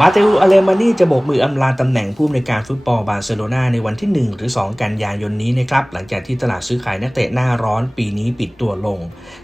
มาเตอูอเลมานีจะโบกมืออำลาตำแหน่งผู้อำนวยการฟุตบอลบาร์เซโลนาในวันที่ 1 หรือ 2 กันยายนนี้นะครับ หลังจากที่ตลาดซื้อขายนักเตะหน้าร้อนปีนี้ปิดตัวลง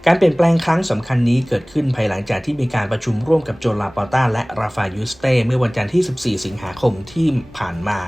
การเปลี่ยนแปลงครั้งสำคัญนี้เกิดขึ้นภายหลังจากที่มีการประชุมร่วมกับโจลาปอต้าและราฟายูสเต้เมื่อวันจันทร์ที่ 14 สิงหาคมที่ผ่านมา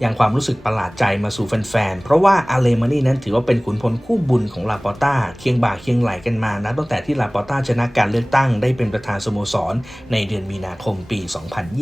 อย่างความรู้สึกประหลาดใจมาสู่แฟนๆ เพราะว่าอาเลมานีนั้นถือว่าเป็นขุนพลคู่บุญของลาปอต้าเคียงบ่าเคียงไหลกันมานะตั้งแต่ที่ลาปอต้าชนะการเลือกตั้งได้เป็นประธานสโมสรในเดือนมีนาคมปี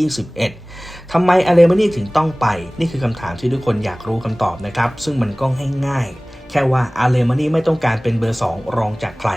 2021ทำไมอาเลมานี่ถึงต้องไป นี่คือคำถามที่ทุกคนอยากรู้คำตอบนะครับ ซึ่งมันก็ง่ายๆ แค่ว่าอาเลมานี่ไม่ต้องการเป็นเบอร์ 2 รองจากใคร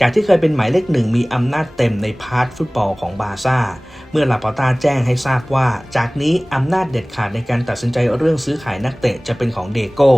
จากที่เคยเป็นหมายเลขหนึ่งมีอำนาจเต็มในพาร์ทฟุตบอลของบาซ่า เมื่อลาปอต้าแจ้งให้ทราบว่า จากนี้อำนาจเด็ดขาดในการตัดสินใจเรื่องซื้อขายนักเตะจะเป็นของเดโก้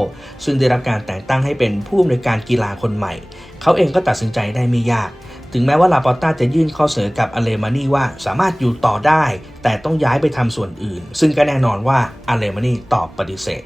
ซึ่งได้รับการแต่งตั้งให้เป็นผู้อำนวยการกีฬาคนใหม่ เขาเองก็ตัดสินใจได้ไม่ยาก ถึงแม้ว่าลาปอต้าจะยื่นข้อเสนอกับอเลมานีว่าสามารถอยู่ต่อได้ แต่ต้องย้ายไปทำส่วนอื่น ซึ่งก็แน่นอนว่าอเลมานีตอบปฏิเสธ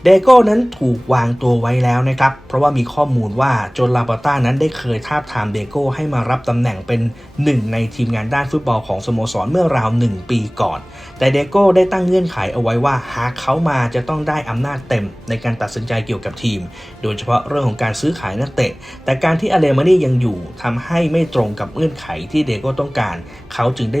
เดโก้นั้นถูกวางตัวไว้แล้วนะครับ เพราะว่ามีข้อมูลว่าโจนลาปอต้านั้นได้เคยทาบทามเดโก้ให้มารับตำแหน่งเป็นหนึ่งในทีมงานด้านฟุตบอลของสโมสรเมื่อราวหนึ่งปีก่อน แต่เดโก้ได้ตั้งเงื่อนไขเอาไว้ว่าหากเขามาจะต้องได้อำนาจเต็มในการตัดสินใจเกี่ยวกับทีม โดยเฉพาะเรื่องของการซื้อขายนักเตะ แต่การที่อเลมานี่ยังอยู่ทำให้ไม่ตรงกับเงื่อนไขที่เดโก้ต้องการ เขาจึงได้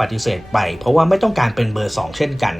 ปฏิเสธไป เพราะว่าไม่ต้องการเป็นเบอร์ 2 เช่นกัน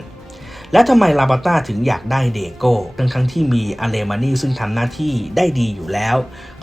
และทำไมลาบาต้าถึงอยากได้เดโก้ทั้งทั้งที่มีอาเลมานี่ซึ่งทำหน้าที่ได้ดีอยู่แล้ว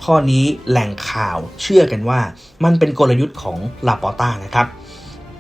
ข้อนี้แหล่งข่าวเชื่อกันว่ามันเป็นกลยุทธ์ของลาปอต้านะครับ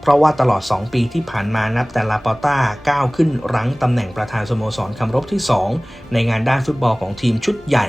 เพราะว่าตลอด 2 ปีที่ผ่านมานับแต่ลาปอต้าก้าวขึ้นรั้งตำแหน่งประธานสโมสรคำรบที่ 2 ในงานด้านฟุตบอลของทีมชุดใหญ่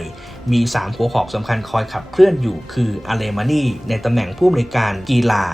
มี 3 หัวหอกสำคัญคอยขับเคลื่อนอยู่คืออาเลมานีในตำแหน่งผู้อำนวยการกีฬา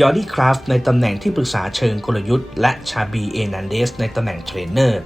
ยอร์ดี้คราฟในตำแหน่งที่ปรึกษาเชิงกลยุทธ์ และชาบีเอนันเดสในตำแหน่งเทรนเนอร์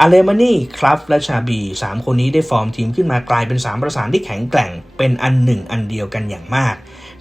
อาเลมานีคราฟและชาบี 3 คนนี้ได้ฟอร์มทีมขึ้นมากลายเป็น 3 ประสานที่แข็งแกร่ง เป็นอันหนึ่งอันเดียวกันอย่างมาก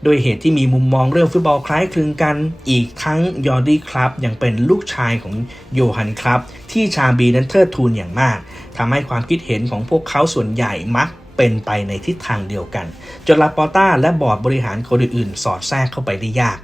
โดยเหตุที่มีมุมมองเรื่องฟุตบอลคล้ายคลึงกัน อีกทั้งยอร์ดี้คราฟยังเป็นลูกชายของโยฮันคราฟที่ชาบีนั้นเทิดทูนอย่างมากทำให้ความคิดเห็นของพวกเขาส่วนใหญ่มักเป็นไปในทิศทางเดียวกันจนลาปอต้าและบอร์ดบริหารคนอื่นๆ สอดแทรกเข้าไปได้ยาก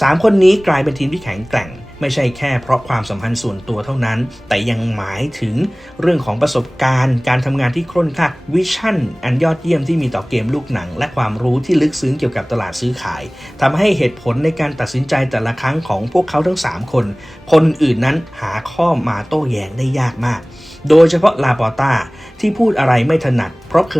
สามคนนี้กลายเป็นทีมที่แข็งแกร่ง ไม่ใช่แค่เพราะความสัมพันธ์ส่วนตัวเท่านั้น แต่ยังหมายถึงเรื่องของประสบการณ์ การทำงานที่คร่นครัดวิชั่น อันยอดเยี่ยมที่มีต่อเกมลูกหนัง และความรู้ที่ลึกซึ้งเกี่ยวกับตลาดซื้อขายทำให้เหตุผลในการตัดสินใจแต่ละครั้งของพวกเขาทั้ง 3 คน คนอื่นนั้นหาข้อมาโต้แย้งได้ยากมาก โดยเฉพาะลาปอต้าที่พูดอะไรไม่ถนัด เพราะเค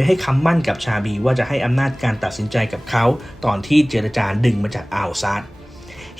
ยให้คำมั่นกับชาบีว่าจะให้อำนาจการตัดสินใจกับเขา ตอนที่เจรจาดึงมาจากอัลซาด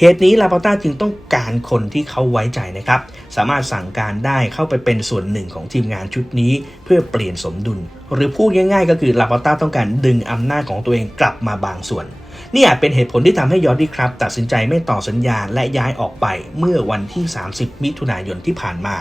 เหตุนี้ลาปอต้าจึงต้องการคนที่เขาไว้ใจนะครับ สามารถสั่งการได้เข้าไปเป็นส่วนหนึ่งของทีมงานชุดนี้ เพื่อเปลี่ยนสมดุล หรือพูดง่ายๆ ก็คือลาปอต้าต้องการดึงอำนาจของตัวเองกลับมาบางส่วน นี่อาจเป็นเหตุผลที่ทำให้ยอร์ดี้ครับตัดสินใจไม่ต่อสัญญาและย้ายออกไปเมื่อวันที่ 30 มิถุนายนที่ผ่านมา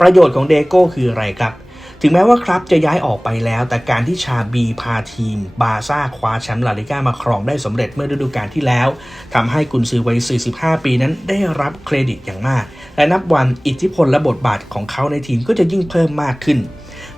ประโยชน์ของเดโก้คืออะไรครับ ถึงแม้ว่าครับจะย้ายออกไปแล้ว แต่การที่ชาบีพาทีม บาซ่าคว้าแชมป์ลาลิก้ามาครองได้สำเร็จเมื่อฤดูกาลที่แล้วทำให้กุนซือวัย 45 ปีนั้นได้รับเครดิตอย่างมาก และนับวันอิทธิพลและบทบาทของเขาในทีมก็จะยิ่งเพิ่มมากขึ้น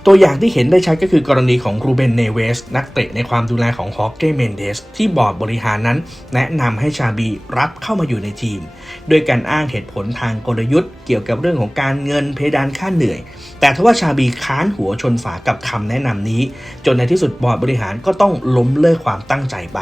ตัวอย่างที่เห็นได้ชัดก็คือกรณีของรูเบนเนเวส นักเตะในความดูแลของฮอกเก้เมนเดสที่บอร์ดบริหารนั้น แนะนำให้ชาบีรับเข้ามาอยู่ในทีมด้วยการอ้างเหตุผลทางกลยุทธ์ เกี่ยวกับเรื่องของการเงินเพดานค่าเหนื่อย แต่ทว่าชาบีค้านหัวชนฝากับคำแนะนำนี้ จนในที่สุดบอร์ดบริหารก็ต้องล้มเลิกความตั้งใจไป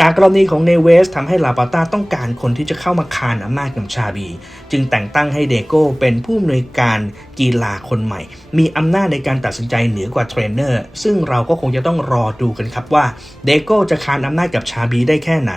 จากกรณีของเนเวสทำให้ลาปาต้าต้องการคนที่จะเข้ามาคานอำนาจกับชาบี จึงแต่งตั้งให้เดโก้เป็นผู้อำนวยการกีฬาคนใหม่ มีอำนาจในการตัดสินใจเหนือกว่าเทรนเนอร์ ซึ่งเราก็คงจะต้องรอดูกันครับว่าเดโก้จะคานอำนาจกับชาบีได้แค่ไหน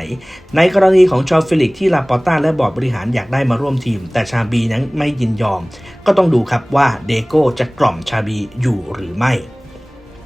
ในกรณีของจอฟิลิกที่ลาปอต้าและบอร์ดบริหารอยากได้มาร่วมทีม แต่ชาบีนั้นไม่ยินยอม ก็ต้องดูครับว่าเดโก้จะกล่อมชาบีอยู่หรือไม่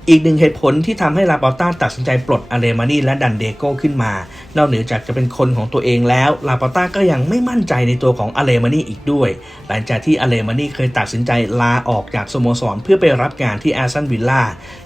อีกหนึ่งเหตุผลที่ทำให้ลาปอต้าตัดสินใจปลดอาเลมานีและดันเดโก้ขึ้นมา นอกเหนือจากจะเป็นคนของตัวเองแล้ว ลาปอต้าก็ยังไม่มั่นใจในตัวของอาเลมานีอีกด้วย หลังจากที่อาเลมานีเคยตัดสินใจลาออกจากสโมสรเพื่อไปรับงานที่แอสตันวิลล่า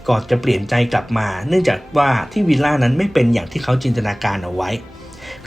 ก่อนจะเปลี่ยนใจกลับมา เนื่องจากว่าที่วิลล่านั้นไม่เป็นอย่างที่เขาจินตนาการเอาไว้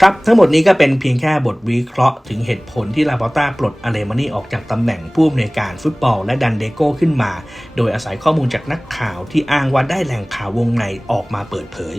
ครับทั้งหมดนี้ก็เป็นเพียงแค่บทวิเคราะห์ถึงเหตุผลที่ลาปอต้าปลดอาเลมานีออกจากตำแหน่งผู้อำนวยการฟุตบอลและดันเดโก้ขึ้นมา โดยอาศัยข้อมูลจากนักข่าวที่อ้างว่าได้แหล่งข่าววงในออกมาเปิดเผย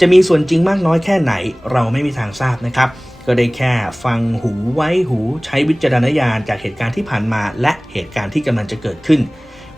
จะมีส่วนจริงมากน้อยแค่ไหนเราไม่มีทางทราบนะครับ ก็ได้แค่ฟังหูไว้หูใช้วิจารณญาณจากเหตุการณ์ที่ผ่านมา และเหตุการณ์ที่กำลังจะเกิดขึ้น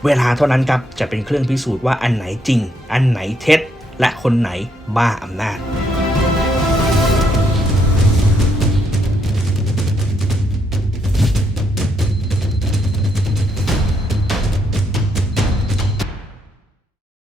เวลาเท่านั้นครับจะเป็นเครื่องพิสูจน์ว่าอันไหนจริง อันไหนเท็จ และคนไหนบ้าอำนาจ